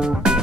Bye.